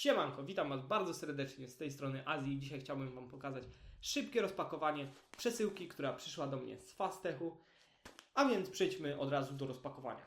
Siemanko, witam Was bardzo serdecznie z tej strony Azji. Dzisiaj chciałbym Wam pokazać szybkie rozpakowanie przesyłki, która przyszła do mnie z Fastechu. A więc przejdźmy od razu do rozpakowania.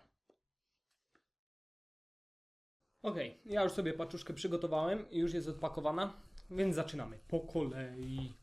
Ok, ja już sobie paczuszkę przygotowałem i już jest odpakowana, więc zaczynamy po kolei.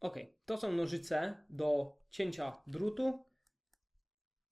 Ok, to są nożyce do cięcia drutu.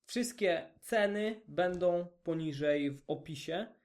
Wszystkie ceny będą poniżej w opisie.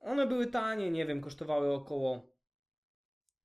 One były tanie, nie wiem, kosztowały około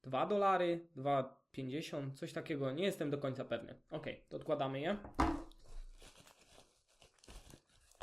2 dolary, 2,50, coś takiego. Nie jestem do końca pewny. Ok, to odkładamy je.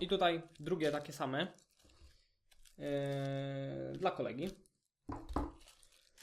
I tutaj drugie takie same yy, dla kolegi.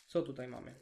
Co tutaj mamy?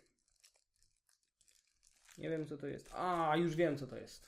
Nie wiem, co to jest. A, już wiem, co to jest.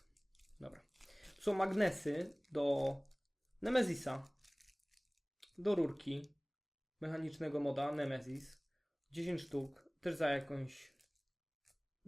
Dobra. Są magnesy do Nemezisa, do rurki mechanicznego moda Nemesis. 10 sztuk, też za jakąś,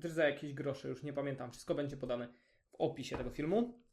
też za jakieś grosze, już nie pamiętam. Wszystko będzie podane w opisie tego filmu.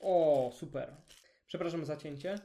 O, super. Przepraszam za cięcie.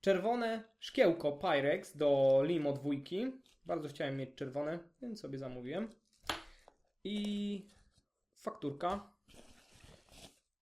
Czerwone szkiełko Pyrex do Limo dwójki. Bardzo chciałem mieć czerwone, więc sobie zamówiłem. I fakturka.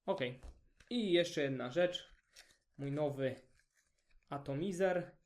Ok. I jeszcze jedna rzecz. Mój nowy atomizer.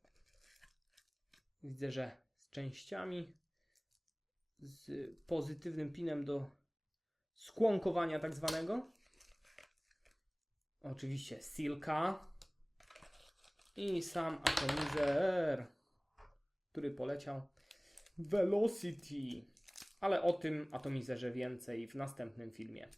Widzę, że z częściami. Z pozytywnym pinem do skłonkowania tak zwanego. Oczywiście silka. I sam atomizer, który poleciał. Velocity. Ale o tym atomizerze więcej w następnym filmie.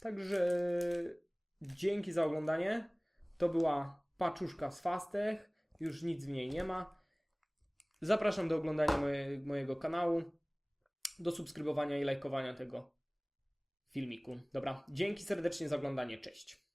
Także dzięki za oglądanie. To była paczuszka z Fastech. Już nic w niej nie ma. Zapraszam do oglądania moje, mojego kanału, do subskrybowania i lajkowania tego filmiku. Dobra, dzięki serdecznie za oglądanie. Cześć.